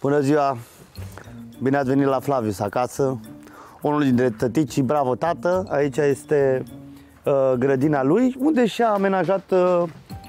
Bună ziua! Bine ați venit la Flavius acasă. Unul dintre tăticii, bravo tată, aici este uh, grădina lui, unde și-a amenajat uh,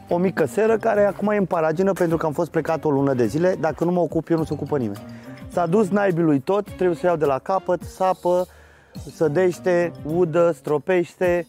o mică seră care acum e în paragină pentru că am fost plecat o lună de zile. Dacă nu mă ocup eu, nu se ocupă nimeni. S-a dus naibii lui tot, trebuie să iau de la capăt, sapă, sădește, udă, stropește,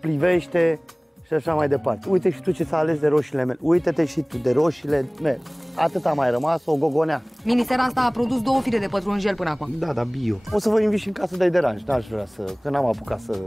plivește și așa mai departe. Uite și tu ce s-a ales de roșiile mele. Uite-te și tu de roșiile mele. Atât a mai rămas, o gogonea. Ministera asta a produs două fire de pătrunjel până acum. Da, da, bio. O să vă invit și în casă de deranj. N-aș vrea să, că n-am apucat să,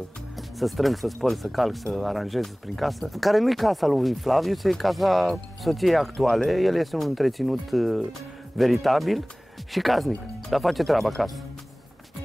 să strâng, să spăl, să calc, să aranjez prin casă. Care nu e casa lui Flavius, e casa soției actuale. El este un întreținut uh, veritabil și casnic, dar face treaba acasă.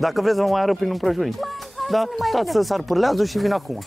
Dacă vreți, vă mai arăt prin împrejurimi. Da, stați să sar pârleazul și vin acum.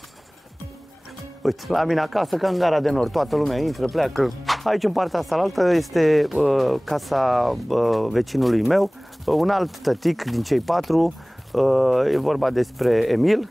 Uite, la mine acasă, ca în gara de nord, toată lumea intră, pleacă. Aici, în partea asta altă, este uh, casa uh, vecinului meu, uh, un alt tătic din cei patru, uh, e vorba despre Emil,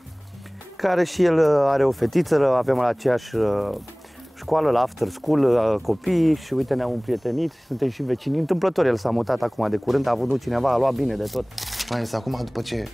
care și el uh, are o fetiță, avem la aceeași uh, școală, la after school, uh, copii și uite, ne-am împrietenit, suntem și vecini. Întâmplător, el s-a mutat acum de curând, a avut cineva, a luat bine de tot. Mai ales acum, după ce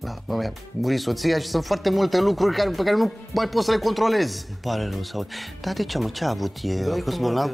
da, mă, mi-a murit soția și sunt foarte multe lucruri care, pe care nu mai pot să le controlez. Îmi pare rău să aud. Dar de ce, mă, ce a avut e? A fost bolnav?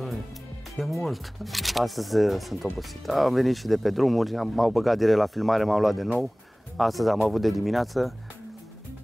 E mult. Astăzi uh, sunt obosit. Am venit și de pe drumuri, am, m-au băgat direct la filmare, m-au luat de nou. Astăzi am avut de dimineață.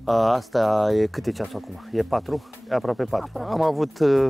Uh, Asta e, cât e ceasul acum? E 4? E aproape 4. Am avut, uh,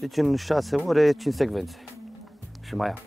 deci în 6 ore, 5 secvențe. Și mai am.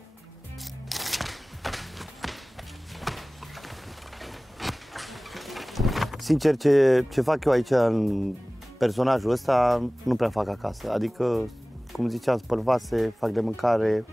Sincer, ce, ce fac eu aici în personajul ăsta, nu prea fac acasă. Adică, cum ziceam, spăl vase, fac de mâncare,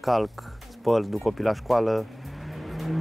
calc, spăl, duc copii la școală.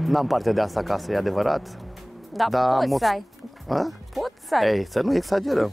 N-am parte de asta acasă, e adevărat. Da, Da, poți mă- să ai. A? Poți să ai. Ei, să nu exagerăm.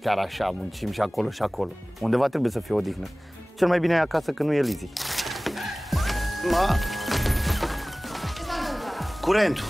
Chiar așa, muncim și acolo și acolo. Undeva trebuie să fie odihnă. Cel mai bine e acasă că nu e Lizzy. Ma. Curentul.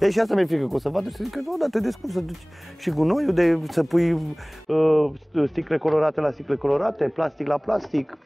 Ei, și asta mi-e frică că o să vadă și să zică, nu, dar te descurci să duci și gunoiul, de, să pui uh, sticle colorate la sticle colorate, plastic la plastic,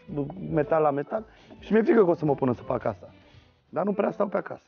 metal la metal. Și mi-e frică că o să mă pună să fac asta. Dar nu prea stau pe acasă.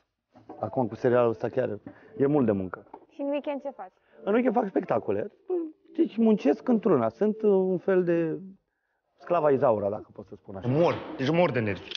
Acum cu serialul ăsta chiar e mult de muncă. Și în weekend ce faci? În weekend fac spectacole. Deci muncesc într-una. Sunt uh, un fel de sclava Izaura, dacă pot să spun așa. Mor, deci mor de nervi.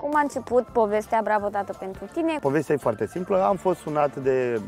Cum a început povestea Bravo Tată pentru tine? Povestea e foarte simplă. Am fost sunat de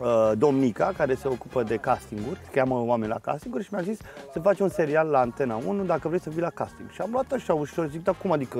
uh, domnica care se ocupă de castinguri, cheamă oameni la castinguri și mi-a zis să faci un serial la Antena 1 dacă vrei să vii la casting. Și am luat așa ușor, zic, dar cum adică?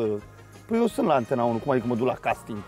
Păi eu sunt la Antena 1, cum adică mă duc la casting?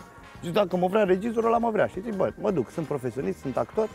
Zic, dacă mă vrea regizorul, ăla mă vrea. Și zic, bă, mă duc, sunt profesionist, sunt actor.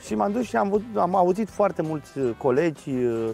Și m-am dus și am, văzut- am auzit foarte mulți uh, colegi, uh,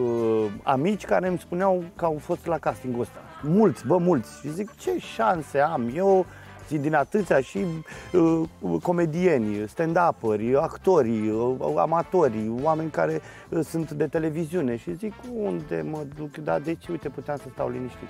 uh, amici care îmi spuneau că au fost la castingul ăsta. Mulți, bă, mulți. Și zic, ce șanse am eu Zic, din atâția și uh, comedieni, stand-uperi, actorii, uh, amatori, oameni care uh, sunt de televiziune și zic, unde mă duc? Da, deci, uite, puteam să stau liniștit.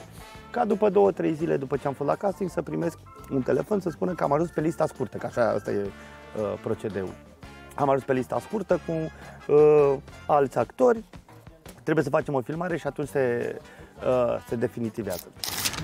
Ca după două, trei zile după ce am fost la casting să primesc un telefon să spună că am ajuns pe lista scurtă, că așa asta e uh, procedeul. Am ajuns pe lista scurtă cu uh, alți actori, trebuie să facem o filmare și atunci se, uh, se definitivează.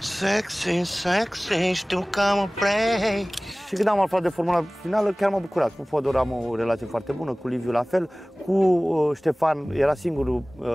Sexy, sexy, știu că mă play. Și când am aflat de formula finală, chiar m-a bucurat. Cu Fodor am o relație foarte bună, cu Liviu la fel, cu uh, Ștefan era singurul, uh,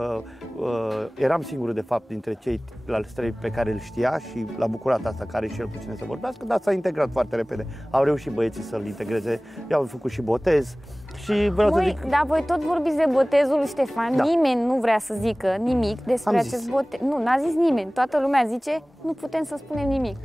uh, eram singurul de fapt dintre cei la trei pe care îl știa și l-a bucurat asta, care și el cu cine să vorbească, dar s-a integrat foarte repede. Au reușit băieții să-l integreze, i-au făcut și botez și vreau să Voi, zic... da, voi tot vorbiți de botezul lui Ștefan. Da. Nimeni nu vrea să zică nimic despre Am acest zis. botez. Nu, n-a zis nimeni. Toată lumea zice, nu putem să spunem nimic.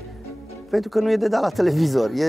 Pentru că nu e de dat la televizor. E,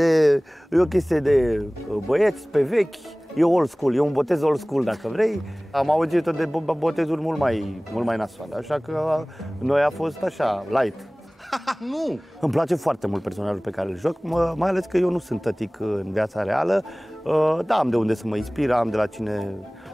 e o chestie de uh, băieți pe vechi, e old school, e un botez old school dacă vrei. Am auzit de bo- botezuri mult mai, mult mai nasoale, așa că uh, noi a fost așa, light. nu! Îmi place foarte mult personajul pe care îl joc, mă- mai ales că eu nu sunt tătic în viața reală. Uh, Da, am de unde să mă inspir, am de la cine...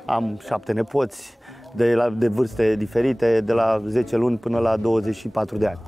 Am șapte nepoți de, la, de vârste diferite, de la 10 luni până la 24 de ani.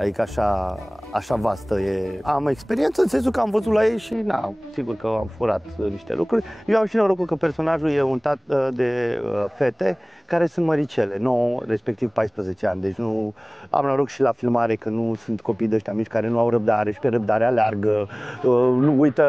Adică așa, așa vastă e. Am experiență în sensul că am văzut la ei și, na, sigur că am furat uh, niște lucruri. Eu am și norocul că personajul e un tată de uh, fete care sunt măricele, 9, respectiv 14 ani. Deci nu am noroc și la filmare că nu sunt copii de ăștia mici care nu au răbdare și pe răbdare aleargă, uh, nu uită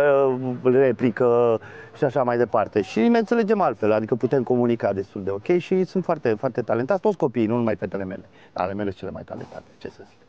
uh, replică și așa mai departe. Și ne înțelegem altfel, adică putem comunica destul de ok și sunt foarte, foarte talentați, toți copiii, nu numai fetele mele. Ale mele sunt cele mai talentate, ce să zic.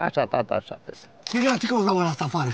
Așa, tata, așa, fete. Mira, ce cauți la ora asta afară?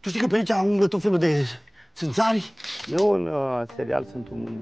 Tu știi că pe aici umblă tot felul de țânțari? Eu în uh, serial sunt un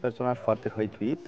personaj foarte hăituit.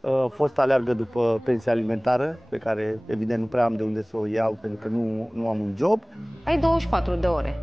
Uh, fost aleargă după pensia alimentară, pe care evident nu prea am de unde să o iau pentru că nu, nu am un job. Ai 24 de ore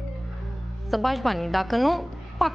să bagi banii. Dacă nu, pac.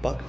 Pac.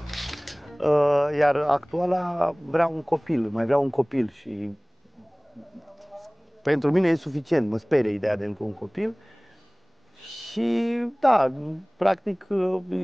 Uh, iar actuala vrea un copil, mai vrea un copil și pentru mine e suficient, mă sperie ideea de încă un copil. Și da, practic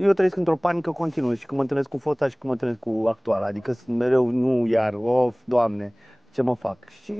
eu trăiesc într-o panică continuă și când mă întâlnesc cu fosta și când mă întâlnesc cu actuala, adică sunt mereu, nu iar, of, doamne, ce mă fac. Și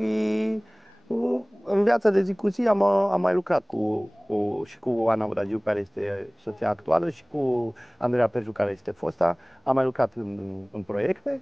uh, în viața de zi cu zi am, am mai lucrat cu, cu, și cu Ana Odagiu, care este soția actuală, și cu Andreea Perju, care este fosta. Am mai lucrat în, în proiecte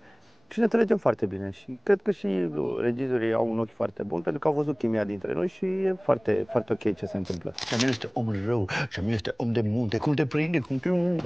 și ne înțelegem foarte bine. Și cred că și regizorii au un ochi foarte bun, pentru că au văzut chimia dintre noi și e foarte, foarte ok ce se întâmplă. Șamil este om rău, Șamil este om de munte, cum te prinde, cum te... Nu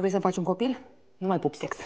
vrei să faci un copil? Nu mai pup sex.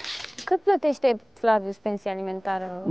Cât plătește Flavius pensia alimentară?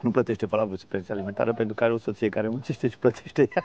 Nu plătește Flavius pensia alimentară pentru că are o soție care muncește și plătește ea.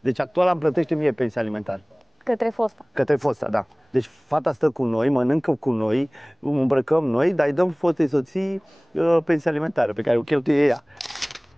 Deci actual îmi plătește mie pensia alimentară. Către fosta. Către fosta, da. Deci fata stă cu noi, mănâncă cu noi, îmbrăcăm noi, dar îi dăm fostei soții uh, pensia alimentară pe care o cheltuie ea.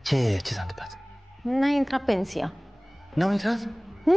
Ce, ce s-a întâmplat? N-a intrat pensia. N-au intrat? Nu.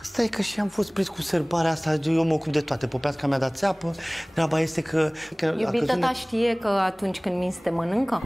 Asta e că și am fost prins cu sărbarea asta, eu mă ocup de toate. Popeasca mi-a dat țeapă, treaba este că... că a Iubita căzut- ta știe că atunci când minți te mănâncă?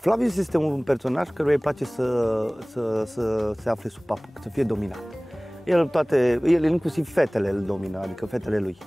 Flavius este un personaj căruia îi place să, să, să se afle sub papuc, să fie dominat. El toate, el inclusiv fetele îl domină, adică fetele lui.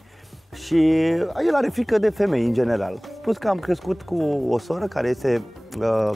Și el are frică de femei în general. Plus că am crescut cu o soră care este uh,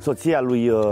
soția lui, uh,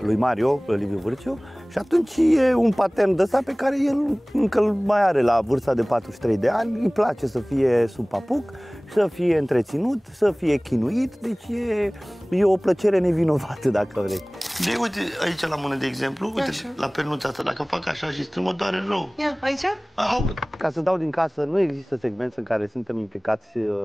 lui Mario, Liviu Vârciu, și atunci e un patern de ăsta pe care el încă îl mai are la vârsta de 43 de ani, îi place să fie sub papuc, să fie întreținut, să fie chinuit, deci e, e o plăcere nevinovată, dacă vrei. De uite, aici la mână, de exemplu, uite, Așa. la pernuța asta, dacă fac așa și strâng, mă doare rău. Ia, aici? Au, Ca să dau din casă, nu există segmente în care suntem implicați uh,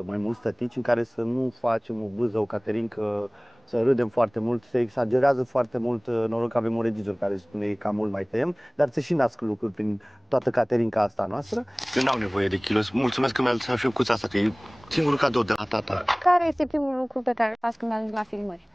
mai mulți tătici, în care să nu facem o buză, o caterincă, să râdem foarte mult, se exagerează foarte mult, uh, noroc că avem un regizor care spune că cam mult mai tăiem, dar se și nasc lucruri prin toată caterinca asta noastră. eu n-au nevoie de kilos. Mulțumesc că mi-a lăsat șercuța asta, că e singurul cadou de la tata. Care este primul lucru pe care îl faci când ajungi la filmări?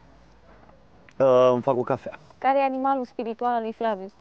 Uh, îmi fac o cafea. Care e animalul spiritual al lui Flavius?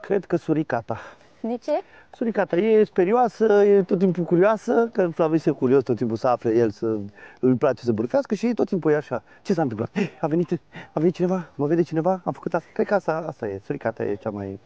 Cred că suricata. De ce? Suricata e sperioasă, e tot timpul curioasă, că Flavius e curios tot timpul să afle el, să îi place să bârfească și tot timpul e așa. Ce s-a întâmplat? Eh, A venit, a venit cineva? Mă vede cineva? Am făcut asta? Cred că asta, asta e. Suricata e cea mai,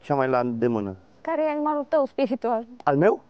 cea mai la îndemână. Care e animalul tău spiritual? Al meu?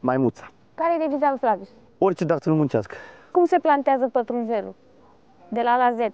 Maimuța. Care e deviza lui Flavius? Orice, dar să nu muncească. Cum se plantează pătrunjelul? De la A la Z.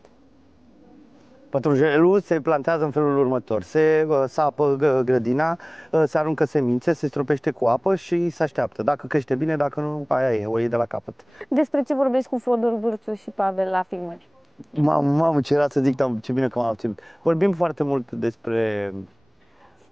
Pătrunjelul se plantează în felul următor. Se uh, sapă gă- grădina, uh, se aruncă semințe, se stropește cu apă și se așteaptă. Dacă crește bine, dacă nu, aia e, o iei de la capăt. Despre ce vorbesc cu Fodor Vârțu și Pavel la filmări? Mamă, mamă, ce era să zic, dar ce bine că m-am obținut. Vorbim foarte mult despre,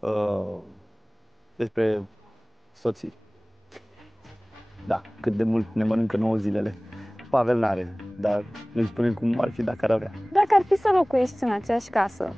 uh, despre soții. Da, cât de mult ne mănâncă nouă zilele. Pavel n-are, dar îi spunem cum ar fi dacă ar avea. Dacă ar fi să locuiești în aceeași casă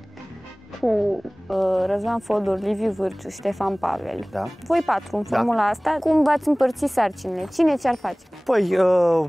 cu uh, Răzvan Fodor, Liviu Vârciu, Ștefan Pavel, Da. voi patru în Da. formula asta, cum v-ați împărți sarcinile? Cine ți-ar face? Păi, uh,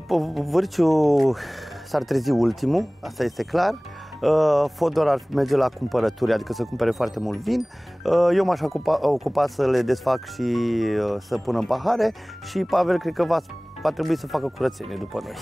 Vârciu s-ar trezi ultimul, asta este clar. Uh, Fodor ar merge la cumpărături, adică să cumpere foarte mult vin. Uh, eu m-aș ocupa, ocupa să le desfac și uh, să pun în pahare și Pavel cred că va, va trebui să facă curățenie după noi.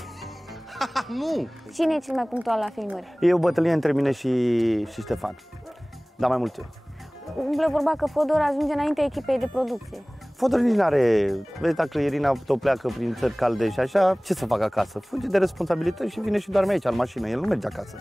nu! Cine e cel mai punctual la filmări? E o bătălie între mine și, și Ștefan. Dar mai mult eu. Umblă vorba că Fodor ajunge înainte echipei de producție. Fodor nici n-are... Vezi, dacă Irina tot pleacă prin țări calde și așa, ce să facă acasă? Fuge de responsabilități și vine și doarme aici, în mașină. El nu merge acasă.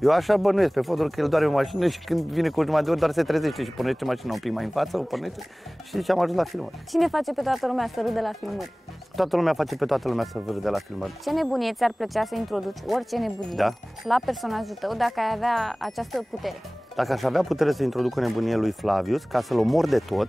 Eu așa bănuiesc pe Fodor că el doarme în mașină și când vine cu jumătate de ori doar se trezește și pornește mașina un pic mai în față, o pornește și zice am ajuns la filmări. Cine face pe toată lumea să râde la filmări? Toată lumea face pe toată lumea să vârde la filmări. Ce nebunie ți-ar plăcea să introduci orice nebunie Da. la personajul tău dacă ai avea această putere? Dacă aș avea putere să introduc o nebunie lui Flavius, ca să-l omor de tot,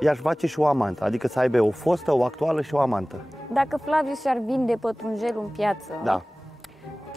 i-aș face și o amantă, adică să aibă o fostă, o actuală și o amantă. Dacă Flavius și-ar vinde pătrunjelul în piață, Da.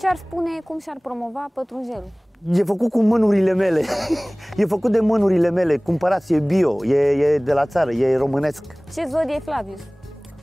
Ce-ar spune cum și-ar promova pătrunjelul? E făcut cu mânurile mele. e făcut de mânurile mele. Cumpărați, e bio, e, e de la țară, e românesc. Ce zodie e Flavius?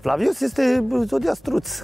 Flavius este zodia struț.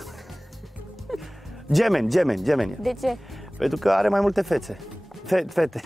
Gemeni, gemeni, gemeni. De ce? Pentru că are mai multe fețe. Fe, fete.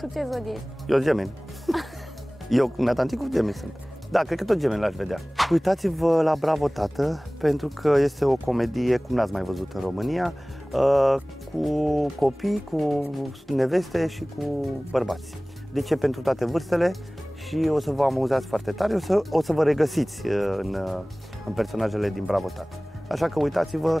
Tu ce zodie ești? Eu gemeni. Eu, Natanticul, gemeni sunt. Da, cred că tot gemeni l-aș vedea. Uitați-vă la Bravo Tată, pentru că este o comedie, cum n-ați mai văzut în România, uh, cu copii, cu neveste și cu bărbați. De ce? Pentru toate vârstele și o să vă amuzați foarte tare, o să, o să vă regăsiți uh, în, uh, în personajele din Bravo Tată. Așa că uitați-vă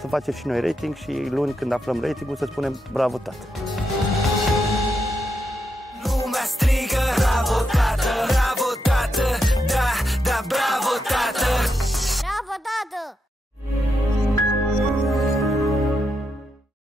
să facem și noi rating și luni când aflăm ratingul să spunem Bravo Tată. Lumea strigă